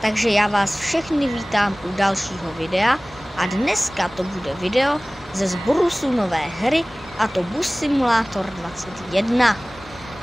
Takže já vás všechny vítám u dalšího videa a dneska to bude video ze zborusu nové hry a to Bus Simulator 21.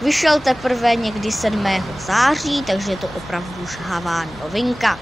Vyšel teprve někdy 7. září, takže je to opravdu žhavá novinka.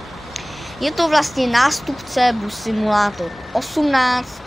Je to vlastně nástupce Bus Simulator 18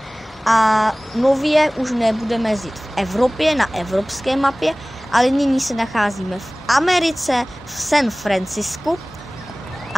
a nově už nebudeme jezdit v Evropě, na evropské mapě, ale nyní se nacházíme v Americe, v San Francisku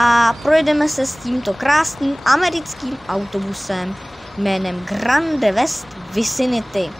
a projedeme se s tímto krásným americkým autobusem jménem Grande West Vicinity.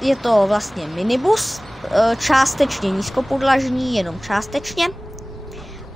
Je to vlastně minibus, e, částečně nízkopodlažní, jenom částečně.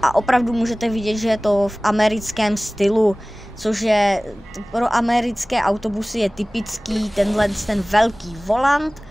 A opravdu můžete vidět, že je to v americkém stylu, což je pro americké autobusy je typický tenhle ten velký volant.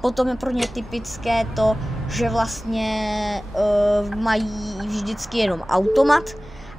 Potom je pro ně typické to, že vlastně uh, mají vždycky jenom automat,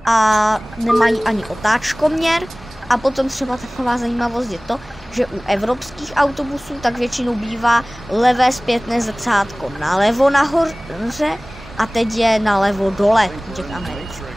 a nemají ani otáčkoměr. A potom třeba taková zajímavost je to, že u evropských autobusů tak většinou bývá levé zpětné zrcátko nalevo nahoře a teď je nalevo dole těch amerických.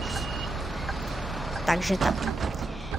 Takže tak.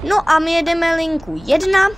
No a my jedeme linku 1.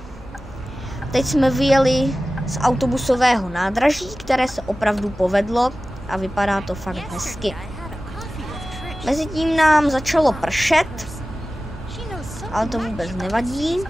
Teď jsme vyjeli z autobusového nádraží, které se opravdu povedlo a vypadá to fakt hezky. Mezitím nám začalo pršet, ale to vůbec nevadí.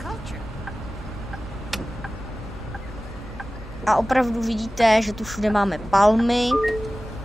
A opravdu vidíte, že tu všude máme palmy,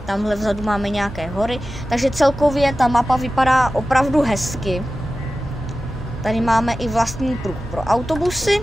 tamhle vzadu máme nějaké hory, takže celkově ta mapa vypadá opravdu hezky. Tady máme i vlastní pruh pro autobusy.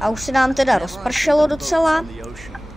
A už se nám teda rozpršelo docela.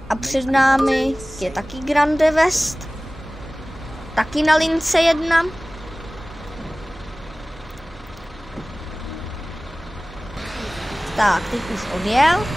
A před námi je taky Grande West taky na lince jedna. Tak, teď už odjel.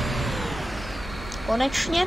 Konečně.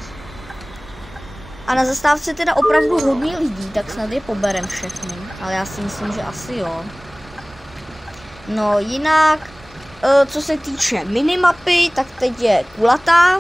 A na zastávce teda opravdu hodně lidí, tak snad je poberem všechny. Ale já si myslím, že asi jo. No jinak, e, co se týče minimapy, tak teď je kulatá.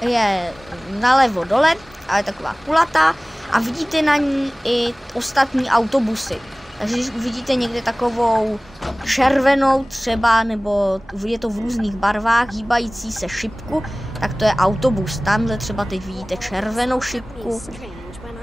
Je nalevo dole, ale taková kulatá a vidíte na ní i ostatní autobusy. Takže když uvidíte někde takovou červenou třeba, nebo je to v různých barvách, hýbající se šipku, tak to je autobus. Tamhle třeba teď vidíte červenou šipku,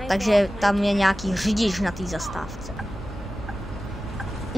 takže tam je nějaký řidič na té zastávce.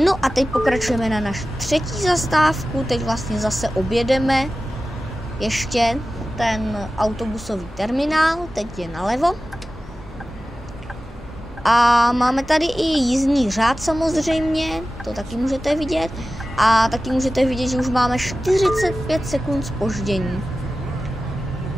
No a teď pokračujeme na naši třetí zastávku, teď vlastně zase objedeme ještě ten autobusový terminál, teď je nalevo. A máme tady i jízdní řád samozřejmě, to taky můžete vidět. A taky můžete vidět, že už máme 45 sekund spoždění.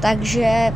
Takže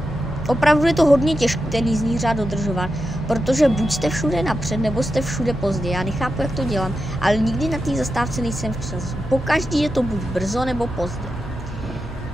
opravdu je to hodně těžké ten jízdní řád dodržovat, protože buď jste všude napřed, nebo jste všude pozdě. Já nechápu, jak to dělám, ale nikdy na té zastávce nejsem včas. Po každý je to buď brzo, nebo pozdě.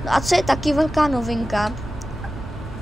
No a co je taky velká novinka,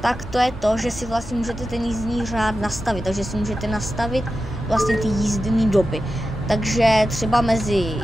tak to je to, že si vlastně můžete ten jízdní řád nastavit, takže si můžete nastavit vlastně ty jízdní doby. Takže třeba mezi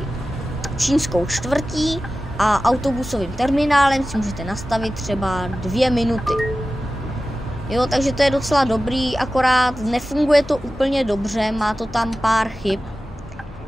čínskou čtvrtí a autobusovým terminálem si můžete nastavit třeba dvě minuty. Jo, takže to je docela dobrý, akorát nefunguje to úplně dobře, má to tam pár chyb,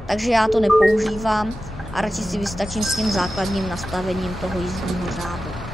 takže já to nepoužívám a radši si vystačím s tím základním nastavením toho jízdního řádu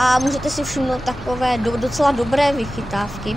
a můžete si všimnout takové do, docela dobré vychytávky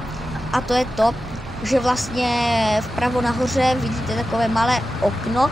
a to je to, že vlastně vpravo nahoře vidíte takové malé okno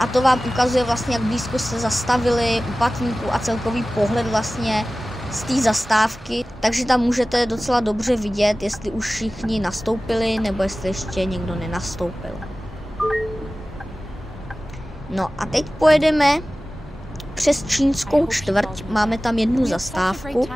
a to vám ukazuje vlastně, jak blízko se zastavili u a celkový pohled vlastně z té zastávky, takže tam můžete docela dobře vidět, jestli už všichni nastoupili nebo jestli ještě někdo nenastoupil. No a teď pojedeme přes čínskou čtvrť, máme tam jednu zastávku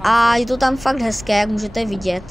a je to tam fakt hezké, jak můžete vidět.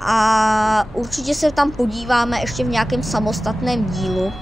A určitě se tam podíváme ještě v nějakém samostatném dílu,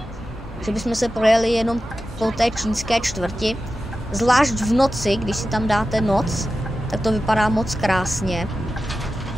že bychom se projeli jenom po té čínské čtvrti. Zvlášť v noci, když si tam dáte noc, tak to vypadá moc krásně.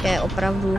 Je opravdu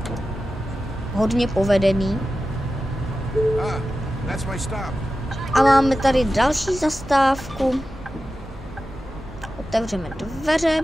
hodně povedený. Ah, a máme tady další zastávku. Otevřeme dveře.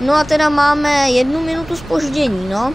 No a teda máme jednu minutu spoždění, no.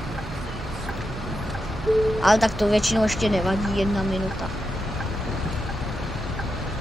Ale tak to většinou ještě nevadí, jedna minuta.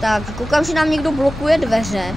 Tak, koukám, že nám někdo blokuje dveře.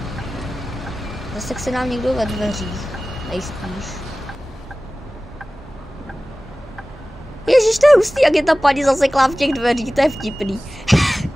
Zase se nám někdo ve dveřích. Nejspíš. To je hustý, jak je ta paní zaseklá v těch dveřích, to je vtipný.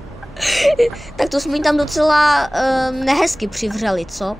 tak to jsme tam docela um, nehezky přivřeli, co?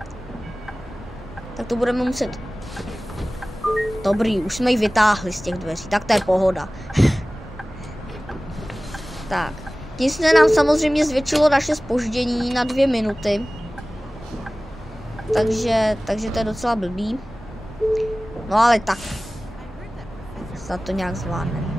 Tak to budeme muset... Dobrý, už jsme ji vytáhli z těch dveří, tak to je pohoda. tak, tím se nám samozřejmě zvětšilo naše spoždění na dvě minuty. Takže, takže to je docela blbý. No ale tak. Za to nějak zvládneme.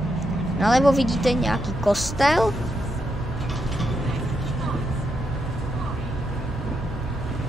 Nalevo vidíte nějaký kostel.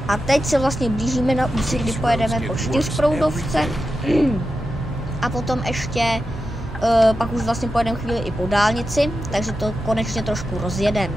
A teď se vlastně blížíme na úsek, kdy pojedeme po čtyřproudovce. A potom ještě, uh, pak už vlastně pojedeme chvíli i po dálnici, takže to konečně trošku rozjedem.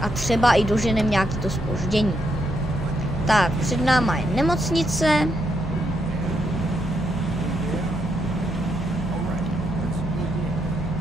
A třeba i doženem nějaký to spoždění. Tak, před náma je nemocnice.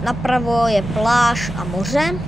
Napravo je pláž a moře.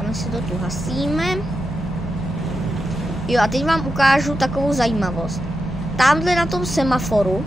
A my si to tu hasíme. Jo a teď vám ukážu takovou zajímavost. Tamhle na tom semaforu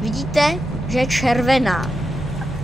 vidíte, že je červená.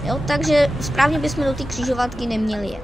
Jo, takže správně bychom do té křižovatky neměli jet.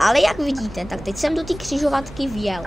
Ale jak vidíte, tak teď jsem do té křižovatky vjel.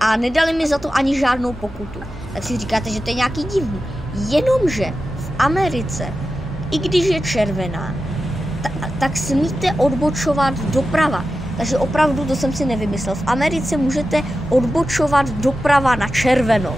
A nedali mi za to ani žádnou pokutu. Tak si říkáte, že to je nějaký divný. Jenomže Americe, i když je červená, ta, tak smíte odbočovat doprava. Takže opravdu to jsem si nevymyslel. V Americe můžete odbočovat doprava na červenou.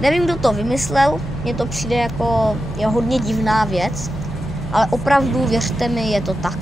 Nevím, kdo to vymyslel, mně to přijde jako je hodně divná věc, ale opravdu, věřte mi, je to tak.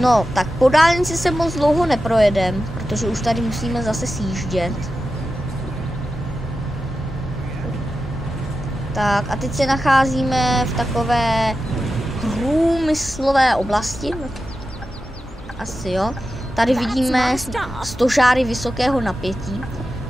No, tak po dálnici se moc dlouho neprojedem, protože už tady musíme zase sjíždět. Tak a teď se nacházíme v takové průmyslové oblasti. Asi jo. Tady vidíme stožáry vysokého napětí.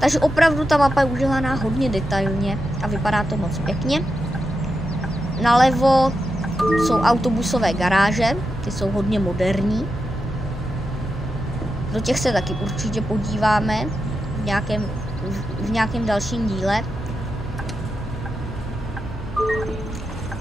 Takže opravdu ta mapa je udělaná hodně detailně a vypadá to moc pěkně. Nalevo jsou autobusové garáže, ty jsou hodně moderní. Do těch se taky určitě podíváme v nějakém, v nějakém dalším díle.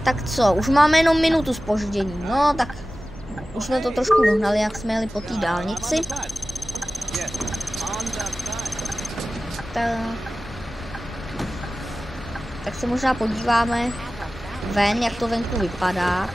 Tak co, už máme jenom minutu spoždění, no tak už jsme to trošku dohnali, jak jsme jeli po té dálnici. Tak. tak se možná podíváme ven, jak to venku vypadá.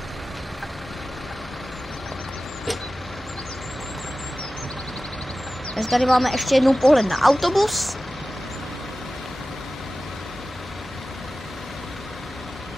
Takže tady máme ještě jednou pohled na autobus.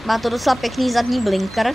Má to docela pěkný zadní blinker.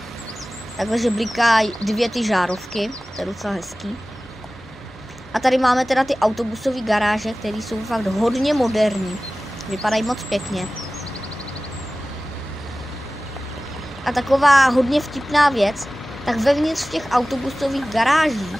Takže bliká dvě ty žárovky. To je docela hezký. A tady máme teda ty autobusové garáže, které jsou fakt hodně moderní. Vypadají moc pěkně. A taková hodně vtipná věc, tak vevnitř těch autobusových garážích,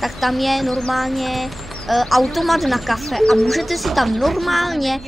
tak tam je normálně uh, automat na kafe a můžete si tam normálně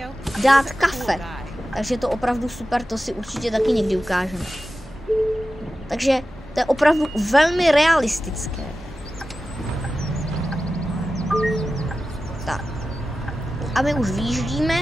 dát kafe. Takže to opravdu super, to si určitě taky někdy ukážeme. Takže to je opravdu velmi realistické. Tak. A my už výjíždíme.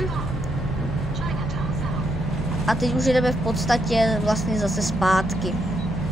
A teď už jdeme v podstatě vlastně zase zpátky.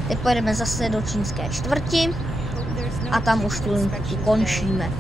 Teď pojedeme zase do čínské čtvrti a tam už tu linku končíme.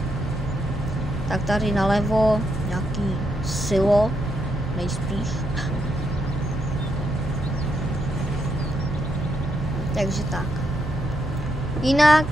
Tak tady nalevo nějaký silo, nejspíš. Takže tak. Jinak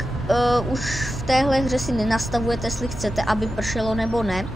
uh, už v téhle hře si nenastavujete, jestli chcete, aby pršelo nebo ne,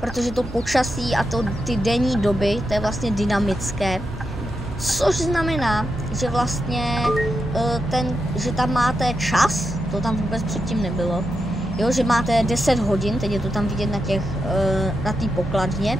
protože to počasí a to ty denní doby, to je vlastně dynamické. Což znamená, že vlastně uh, ten, že tam máte čas, to tam vůbec předtím nebylo, jo, že máte 10 hodin, teď je to tam vidět na těch, uh, na té pokladně,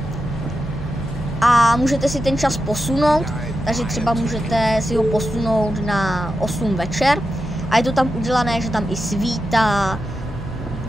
a můžete si ten čas posunout, takže třeba můžete si ho posunout na 8 večer a je to tam udělané, že tam i svítá,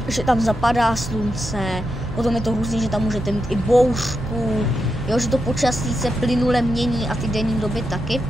že tam zapadá slunce, potom je to různě, že tam můžete mít i bouřku, jo, že to počasí se plynule mění a ty denní doby taky.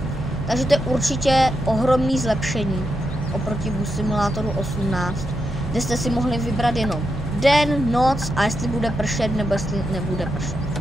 Takže to je určitě ohromný zlepšení oproti Bus Simulátoru 18, kde jste si mohli vybrat jenom den, noc a jestli bude pršet nebo jestli nebude pršet.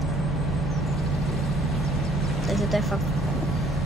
Takže to je fakt.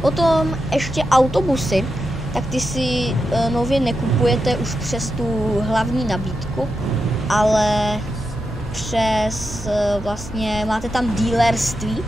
Potom ještě autobusy, tak ty si uh, nově nekupujete už přes tu hlavní nabídku, ale přes uh, vlastně máte tam dealerství,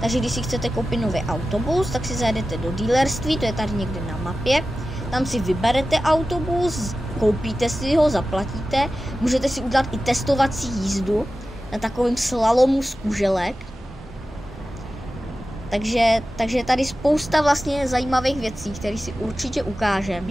takže když si chcete koupit nový autobus, tak si zajedete do dealerství, to je tady někde na mapě, tam si vyberete autobus, koupíte si ho, zaplatíte, můžete si udělat i testovací jízdu na takovým slalomu z kuželek, takže, takže tady spousta vlastně zajímavých věcí, které si určitě ukážem.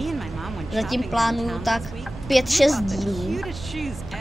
Zatím plánuju tak 5-6 dílů.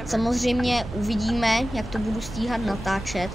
Samozřejmě uvidíme, jak to budu stíhat natáčet.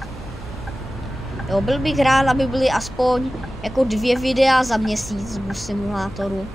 Jo, byl bych rád, aby byly aspoň jako dvě videa za měsíc z bus simulátoru.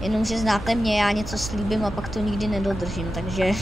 Jenomže znáte mě, já něco slíbím a pak to nikdy nedodržím, takže...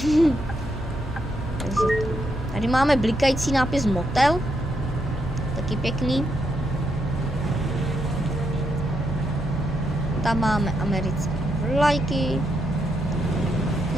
takže tady máme blikající nápis motel. Taky pěkný. Tam máme americké vlajky.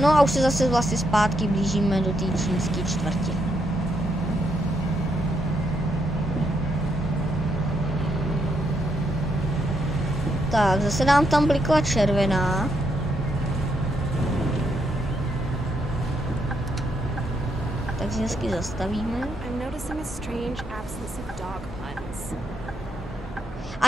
No a už se zase vlastně zpátky blížíme do té čínské čtvrti. Tak, zase nám tam blikla červená. Takže hezky zastavíme.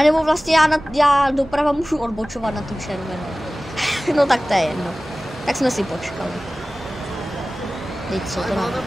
Nebo vlastně já, na, já doprava můžu odbočovat na tu červenou. no tak to je jedno. Tak jsme si počkali. Teď co to máme?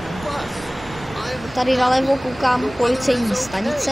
Tady nalevo koukám policejní stanice.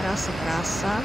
Krása, krása.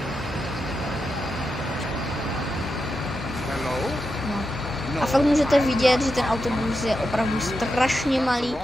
A fakt můžete vidět, že ten autobus je opravdu strašně malý.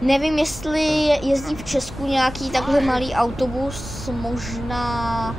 Nevím, jestli jezdí v Česku nějaký takhle malý autobus, možná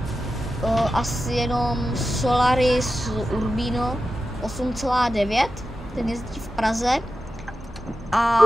uh, asi jenom Solaris Urbino 8,9, ten jezdí v Praze. A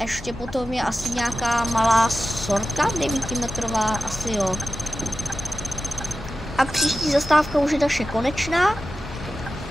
ještě potom je asi nějaká malá sorka, 9 metrová, asi jo. A příští zastávka už je naše konečná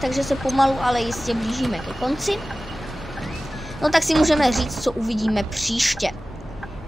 takže se pomalu, ale jistě blížíme ke konci. No tak si můžeme říct, co uvidíme příště.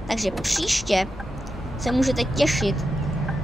Takže příště se můžete těšit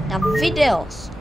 na video s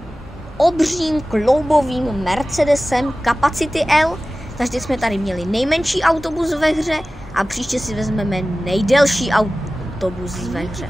obřím kloubovým Mercedesem Capacity L. Takže jsme tady měli nejmenší autobus ve hře a příště si vezmeme nejdelší autobus ve hře.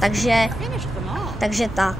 Takže, takže tak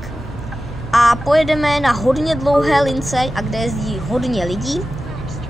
a pojedeme na hodně dlouhé lince a kde jezdí hodně lidí.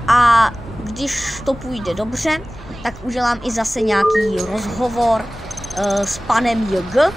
A když to půjde dobře, tak udělám i zase nějaký rozhovor uh, s panem JG,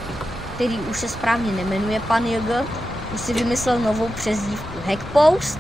který už se správně nemenuje pan JG, už si vymyslel novou přezdívku Hackpost.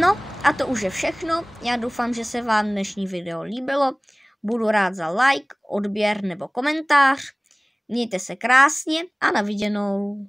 No a to už je všechno, já doufám, že se vám dnešní video líbilo, budu rád za like, odběr nebo komentář, mějte se krásně a na viděnou.